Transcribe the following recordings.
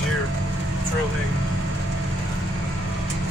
planting.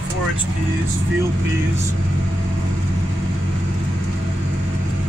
Forage peas, field peas.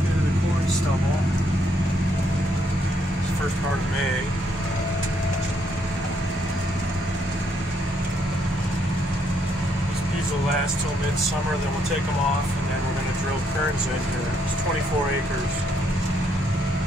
Into the corn stubble. It's first part of May. These peas will last till midsummer, then we'll take them off, and then we're going to drill kerns in here. It's 24 acres.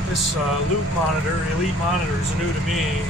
This uh, loop monitor, Elite monitor, is new to me.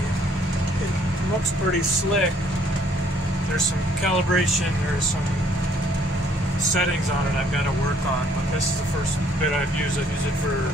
Looks pretty slick. There's some calibration, there's some settings on it I've got to work on, but this is the first bit I've used. I've used it for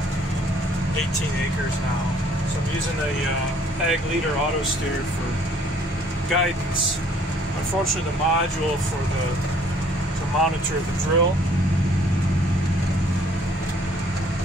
18 acres now. So I'm using a uh, Ag Leader auto steer for guidance. Unfortunately, the module for the to monitor the drill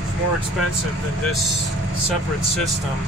is more expensive than this separate system.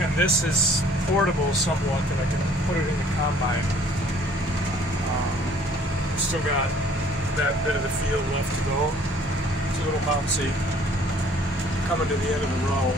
And this is portable somewhat that I can put it in the combine. Um, still got that bit of the field left to go. It's a little bouncy. Coming to the end of the row.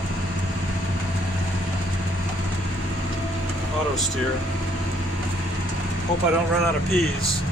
Auto steer. Hope I don't run out of peas.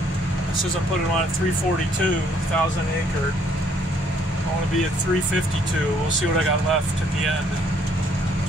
It says I'm putting on at 342, 1,000 acre. I want to be at 352. We'll see what I got left at the end.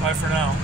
Bye for now.